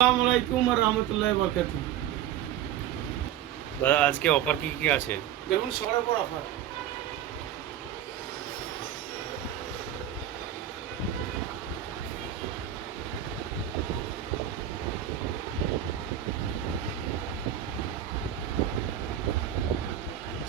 আসসালামু আলাইকুম আর রহমতুল্লাহ বরকাত দাদা আজকে অফার কি কি আছে? দেখুন সবার উপর offer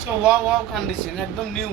so wow wow condition একদম নিউ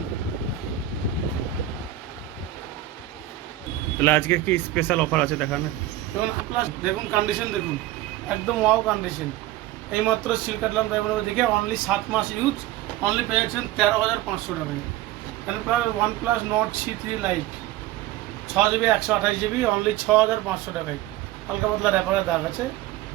তাহলে আজকে কি স্পেশাল অফার আছে দেখান? দেখুন প্লাস দেখুন কন্ডিশন দেখুন। একদম ওয়াও কন্ডিশন এইমাত্র সিল কাটলাম, তাই বলে দেখে অনলি সাত মাস ইউজ অনলি পেয়ে যাচ্ছেন তেরো হাজার পাঁচশো টাকায় plus one plus Nord C three lite ছ জিবি একশো আঠাশ জিবি অনলি ছ হাজার পাঁচশো টাকায়। হালকা পাতলা র্যাপারের দাগ আছে।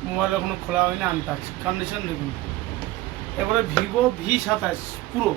মোবাইল এখনও খোলা হয়নি আনটাচ কন্ডিশন দেখুন। এবারে ভিভো ভি সাতাশ, পুরো।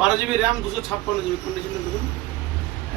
বারো জিবি র্যাম দুশো ছাপ্পান্ন জিবি কন্ডিশন দেখুন।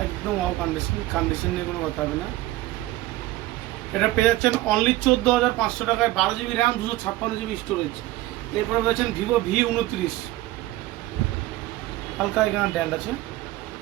একদম কন্ডিশন কন্ডিশন নিয়ে কোনো কথা হবে না। এটা পেয়ে যাচ্ছেন অনলি চোদ্দ হাজার পাঁচশো টাকায় বারো জিবি র্যাম দুশো ছাপ্পান্ন জিবি স্টোরেজ এরপরে পেয়েছেন ভিভো ভি উনত্রিশ। হালকা এখানে ড্যান্ড আছে।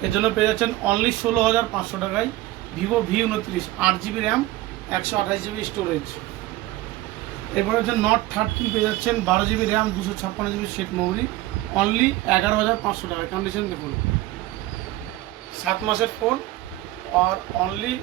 এর জন্য পেয়ে যাচ্ছেন অনলি ষোলো হাজার পাঁচশো টাকায় ভিভো ভি উনত্রিশ, আট জিবি র্যাম একশো আঠাশ জিবি স্টোরেজ এরপরে হচ্ছে নট থার্টিন পেয়ে যাচ্ছেন বারো জিবি র্যাম দুশো ছাপ্পান্ন জিবি সেট মেমোরি অনলি এগারো হাজার পাঁচশো টাকায়। কন্ডিশন দেখুন। সাত মাসের ফোন আর অনলি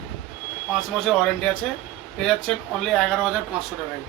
পাঁচ মাসের ওয়ারেন্টি আছে। পেয়ে যাচ্ছেন অনলি এগারো হাজার পাঁচশো টাকায়।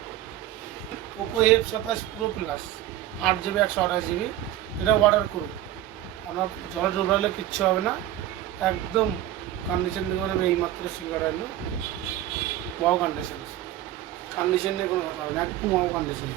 ওপো এফ সাতাশ প্রো প্লাস আট জিবি একশো আঠাশ জিবি এটা অর্ডার করুন। আপনার জল জোগালে কিচ্ছু হবে না। একদম কন্ডিশন দেখবেন আমি এইমাত্র সিঙ্গার এলো। ওয়াও কন্ডিশন কন্ডিশন নিয়ে কোনো কথা হবে না, একদম ওয়াও কন্ডিশন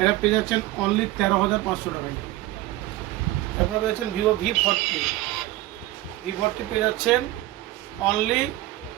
এটা পেয়ে যাচ্ছেন অনলি তেরো হাজার পাঁচশো টাকায়। তারপরে পেয়েছেন Vivo V forty V forty পেয়ে যাচ্ছেন অনলি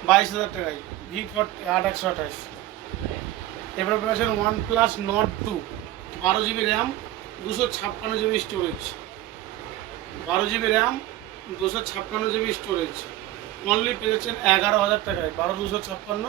বাইশ হাজার টাকায়। ভি ফর্টি আট একশো আঠাশ এবারে পেয়েছেন ওয়ান প্লাস নট টু বারো জিবি র্যাম দুশো ছাপ্পান্ন জিবি স্টোরেজ বারো জিবি র্যাম দুশো ছাপ্পান্ন জিবি স্টোরেজ অনলি পেয়ে যাচ্ছেন এগারো হাজার টাকায়। বারো দুশো ছাপ্পান্ন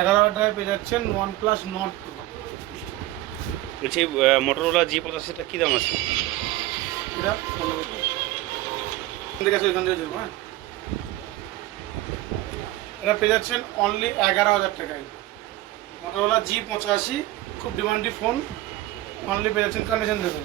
এগারো হাজার টাকায় পেয়ে যাচ্ছেন ওয়ান প্লাস নট টু বলছি মোটরোলা জি পঁচাশিটা কী দাম আছে? এটা থেকে এখান থেকে হ্যাঁ? এটা পেয়ে যাচ্ছেন অনলি এগারো হাজার টাকায়। মোটরওয়ালা জি পঁচাশি খুব ডিমান্ডি ফোন অনলি পেয়ে যাচ্ছেন কন্ডিশন দেখুন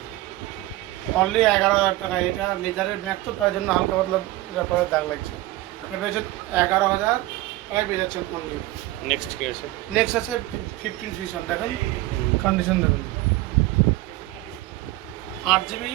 অনলি এগারো হাজার টাকায়। এটা লেজারের ব্যাগ তো তার জন্য হালকা পাতলা ব্যাপারে দাগ লাগছে। এটা পেয়েছেন এগারো হাজার টাকায় পেয়ে যাচ্ছেন অনলি নেক্সট কি আছে? নেক্সট আছে ফিফটিন ফিশন দেখেন। কন্ডিশন দেখুন। আট জিবি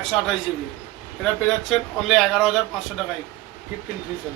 একশো আঠাশ জিবি এটা পেয়ে যাচ্ছেন অনলি এগারো হাজার পাঁচশো টাকায় ফিফটিন ফিশন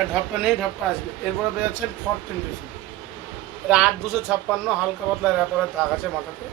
এটা নেই, ঢপটা আসবে। এরপরে পেয়ে যাচ্ছেন ফোরটিন ফিশন এটা আট দুশো ছাপ্পান্ন, হালকা পাতলা ব্যাপারে দাগ আছে মাথাতে।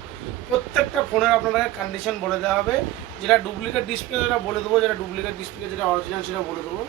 প্রত্যেকটা ফোনের আপনাদের কন্ডিশন বলে দেওয়া হবে। যেটা ডুপ্লিকেট ডিসপ্লে যেটা বলে দেবো, যেটা ডুপ্লিকেট ডিসপ্লে যেটা অরিজিনাল সেটা বলে দেবো।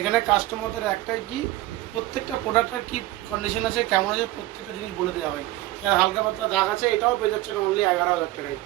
এখানে কাস্টমারদের একটাই কি, প্রত্যেকটা প্রোডাক্টের কি কন্ডিশন আছে, কেমন আছে, প্রত্যেকটা জিনিস বলে দেওয়া হয়। এর হালকা পাতলা দাগ আছে, এটাও পেয়ে যাচ্ছেন অনলি এগারো হাজার টাকায়।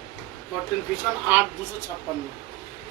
ফোরটিন ফিশন আট দুশো ছাপ্পান্ন।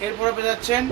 এরপরে পেয়ে যাচ্ছেন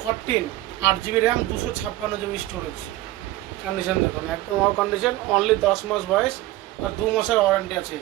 ফোরটিন আট জিবি র্যাম দুশো ছাপ্পান্ন জিবি স্টোরেজ কন্ডিশন দেখুন। একদম অল কন্ডিশন অনলি দশ মাস বয়স আর দু মাসের ওয়ারেন্টি আছে।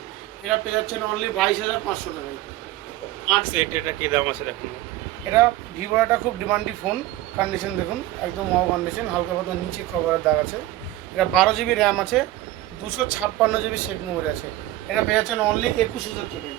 এটা পেয়ে যাচ্ছেন অনলি বাইশ হাজার পাঁচশো টাকায়। আট এটা কী দাম আছে দেখুন? এটা ভিভো একটা খুব ডিমান্ডি ফোন কন্ডিশন দেখুন একদম ওয়াও কন্ডিশন হালকা পাতলা নিচে খবরের দাগ আছে। এটা বারো জিবি র্যাম আছে দুশো ছাপ্পান্ন জিবি সেট মেমোরি আছে। এটা পেয়ে যাচ্ছেন অনলি একুশ হাজার টাকায়।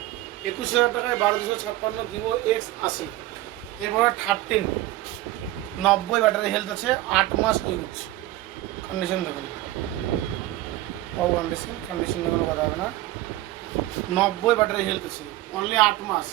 একুশ হাজার টাকায় বারো দুশো ছাপ্পান্ন ভিভো এক্স আশি। এরপরে থার্টিন নব্বই ব্যাটারি হেলথ আছে, আট মাস ইউজ কন্ডিশন দেখুন। কন্ডিশন নিয়ে কোনো কথা হবে না। নব্বই ব্যাটারি হেলথ আছে অনলি আট মাস।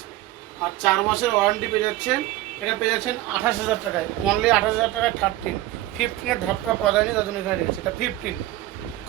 আর চার মাসের ওয়ারেন্টি পেয়ে যাচ্ছেন, এটা পেয়ে যাচ্ছেন আঠাশ হাজার টাকায়। অনলি আঠাশ হাজার টাকায় থার্টিন ফিফটিনের ঢপকা পাওয়া যায়নি, তার জন্য এখানে রেখেছে এটা ফিফটিন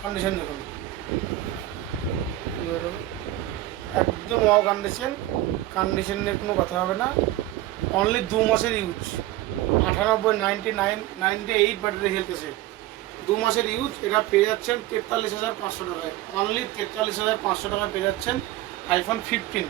কন্ডিশন দেখুন। একদম ওয়াও কন্ডিশন কন্ডিশন নিয়ে কোনো কথা হবে না। অনলি দু মাসের ইউজ আটানব্বই ninety nine, ninety eight battery health দু মাসের ইউজ এটা পেয়ে যাচ্ছেন তেতাল্লিশ হাজার পাঁচশো টাকায়। অনলি তেতাল্লিশ হাজার পাঁচশো টাকায় পেয়ে যাচ্ছেন আইফোন ফিফটিন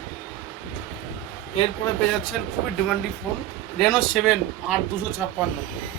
এরপরে পেয়ে যাচ্ছেন খুবই ডিমান্ডিং ফোন রেনো সেভেন আট দুশো ছাপ্পান্ন।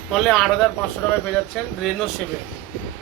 তাহলে আট হাজার পাঁচশো টাকায় পেয়ে যাচ্ছেন রেনো সেভেন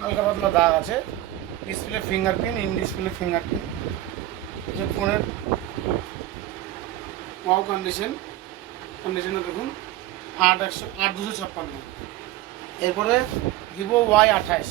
হালকা পাতলা দাগ আছে। Display fingerprint in display fingerprint যে ফোনের ওয়াও কন্ডিশন কন্ডিশনে দেখুন। আট একশো, আট দুশো ছাপ্পান্ন। এরপরে ভিভো ওয়াই আঠাশ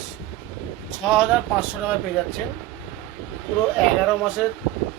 ছ হাজার পাঁচশো টাকায় পেয়ে যাচ্ছেন পুরো এগারো মাসের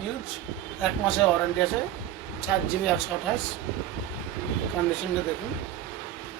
ইউজ এক মাসের ওয়ারেন্টি আছে, চার জিবি একশো আঠাশ। কন্ডিশনটা দেখুন,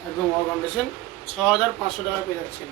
একদম ওয়ার কন্ডিশন ছ হাজার পাঁচশো টাকায় পেয়ে যাচ্ছেন।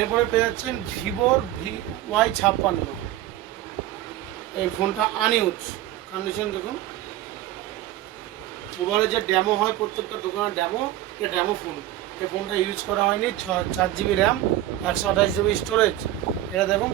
এরপরে পেয়ে যাচ্ছেন ভিভোর ভি ওয়াই ছাপ্পান্ন। এই ফোনটা আনইউজ কন্ডিশন দেখুন। মোবাইলে যে ড্যামো হয় প্রত্যেকটা দোকানের ড্যামো এ ড্যামো ফোন এই ফোনটা ইউজ করা হয়নি, ছ, চার জিবি র্যাম একশো আঠাশ জিবি স্টোরেজ এটা দেখুন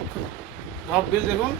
ভাব বিল দেখুন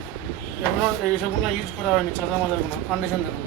এগুলো এইসবগুলো ইউজ করা হয়নি, চাঁদা মাদারগুলো কন্ডিশন দেখুন।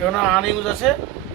এগুলো আনইউজ আছে,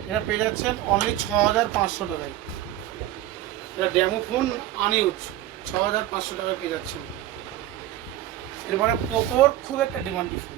এটা পেয়ে যাচ্ছেন অনলি ছ হাজার পাঁচশো টাকায়। এটা ড্যামো ফোন আনইউজ ছ হাজার পাঁচশো টাকায় পেয়ে যাচ্ছেন। এরপরে পোকোর খুব একটা ডিমান্ডি ফোন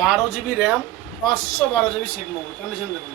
বারো জিবি র্যাম পাঁচশো বারো জিবি সিট মোবাইল কন্ডিশন দেখুন।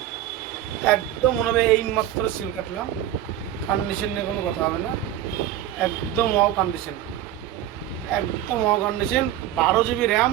একদম মনে হবে এই মাত্র সিল কাটলাম কন্ডিশন নিয়ে কোনো কথা হবে না। একদম ওয়াও কন্ডিশন একদম ওয়াও কন্ডিশন বারো জিবি র্যাম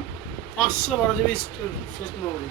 পাঁচশো বারো জিবি সিট মোবাইল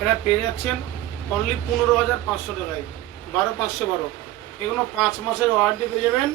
এটা পেয়ে যাচ্ছেন অনলি পনেরো হাজার পাঁচশো টাকায়, বারো পাঁচশো বারো। এগুলো পাঁচ মাসের ওয়ারেন্টি পেয়ে যাবেন,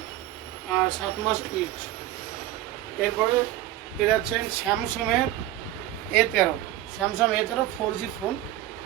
আর সাত মাস ইউজ এরপরে পেয়ে যাচ্ছেন স্যামসাংয়ের এ তেরো। স্যামসাং এ তেরো ফোর জি ফোন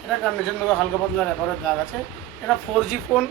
এটা কন্ডিশন দেবো হালকা পাতলা রেকর্ডের দাগ আছে। এটা ফোর জি ফোন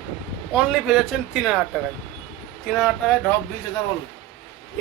অনলি পেয়ে যাচ্ছেন তিন হাজার টাকায়। তিন হাজার টাকায় ড্রপ বিল যেটা বল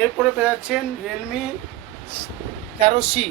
এরপরে পেয়ে যাচ্ছেন রিয়েলমি তেরো সি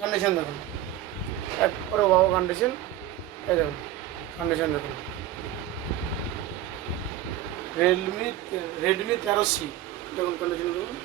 কন্ডিশন দেখুন। একবারে বাবু কন্ডিশন এই দেখুন কন্ডিশন দেখুন। রেডমি রেডমি তেরো সি দেখুন কন্ডিশন দেখুন।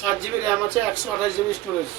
চার জিবি র্যাম আছে, একশো আঠাশ জিবি স্টোরেজ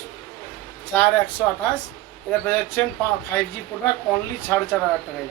চার একশো আঠাশ। এটা পেয়ে যাচ্ছেন ফাইভ জি প্রোডাক্ট অনলি সাড়ে চার হাজার টাকায়।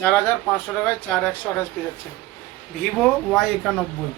চার হাজার পাঁচশো টাকায় চার একশো আঠাশ পেয়ে যাচ্ছেন। ভিভো ওয়াই একানব্বই।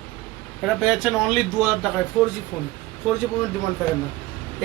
এটা পেয়ে যাচ্ছেন অনলি দু হাজার টাকায় four G phone four G ফোনের ডিমান্ড থাকে না।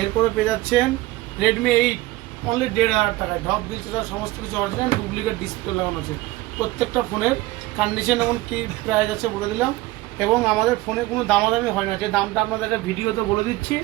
এরপরে পেয়ে যাচ্ছেন রেডমি এইট অনলি দেড় হাজার টাকায়। ড্রপ বিল ছাড়া সমস্ত কিছু অরিজিনাল ডুপ্লিকেট ডিসপ্লে লাগানো আছে। প্রত্যেকটা ফোনের কন্ডিশন এমন কী প্রাইস আছে বলে দিলাম। এবং আমাদের ফোনে কোনো দামাদামি হয় না। যে দামটা আপনাদেরকে ভিডিওতে বলে দিচ্ছি,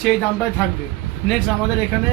সেই দামটাই থাকবে। নেক্সট আমাদের এখানে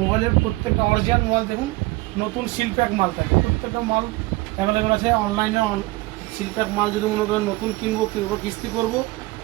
মোবাইলের প্রত্যেকটা অরিজিনাল মোবাইল দেখুন, নতুন সিলপ্যাক মাল থাকে। প্রত্যেকটা মাল অ্যাভেলেবেল আছে অনলাইনে সিলপ্যাক মাল যদি মনে করেন নতুন কিনবো কিনবো, কিস্তি করব,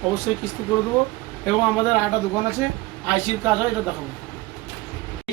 অবশ্যই কিস্তি করে দেবো। এবং আমাদের আটা দোকান আছে, আইসির কাজ হয়, এটা দেখাবো।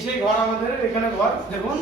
সেই ঘর আমাদের, এখানে ঘর, দেখুন,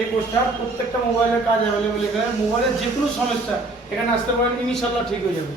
এই পোস্টার, প্রত্যেকটা মোবাইলের কাজ অ্যাভেলেবেল এখানে। মোবাইলের যে কোনো সমস্যা, এখানে আসতে পারেন ইনশাল্লাহ ঠিক হয়ে যাবে।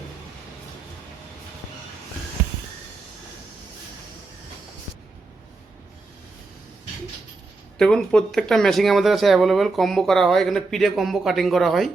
দেখুন, প্রত্যেকটা মেশিন আমাদের কাছে অ্যাভেলেবেল কম্বো করা হয়। এখানে পিডে কম্বো কাটিং করা হয়।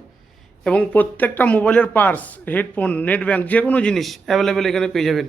এবং প্রত্যেকটা মোবাইলের পার্স হেডফোন নেট ব্যাঙ্ক যে কোনো জিনিস অ্যাভেলেবেল এখানে পেয়ে যাবেন।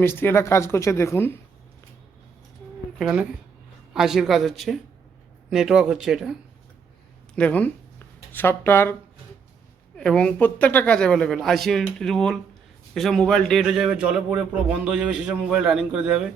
মিস্ত্রিরা কাজ করছে, দেখুন। এখানে আশির কাজ হচ্ছে নেটওয়ার্ক হচ্ছে এটা। দেখুন সফটওয়্যার এবং প্রত্যেকটা কাজ অ্যাভেলেবেল আইসি রিবল এসব মোবাইল ডেড হয়ে যাবে, জলে পড়ে পুরো বন্ধ হয়ে যাবে, সেসব মোবাইল রানিং করে দেওয়া হবে।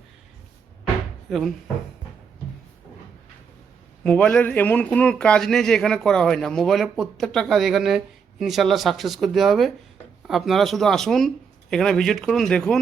দেখুন। মোবাইলের এমন কোনো কাজ নেই যে এখানে করা হয় না। মোবাইলের প্রত্যেকটা কাজ এখানে ইনশাল্লাহ সাকসেস করে দেওয়া হবে। আপনারা শুধু আসুন, এখানে ভিজিট করুন, দেখুন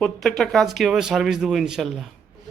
প্রত্যেকটা কাজ কীভাবে সার্ভিস দেবো ইনশাল্লাহ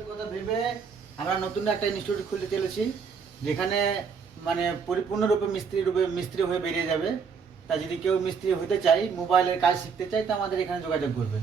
কথা ভেবে আমরা নতুন একটা ইনস্টিটিউট খুলতে চলেছি, যেখানে মানে পরিপূর্ণরূপে মিস্ত্রি রূপে মিস্ত্রি হয়ে বেরিয়ে যাবে। তা যদি কেউ মিস্ত্রি হতে চাই মোবাইলের কাজ শিখতে চাই তো আমাদের এখানে যোগাযোগ করবে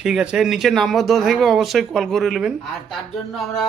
ঠিক আছে নিচে নাম্বার দেওয়া থাকবে অবশ্যই কল করে নেবেন। আর তার জন্য আমরা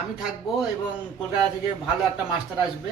আমি থাকব এবং কলকাতা থেকে ভালো একটা মাস্টার আসবে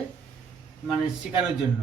মানে শেখানোর জন্য।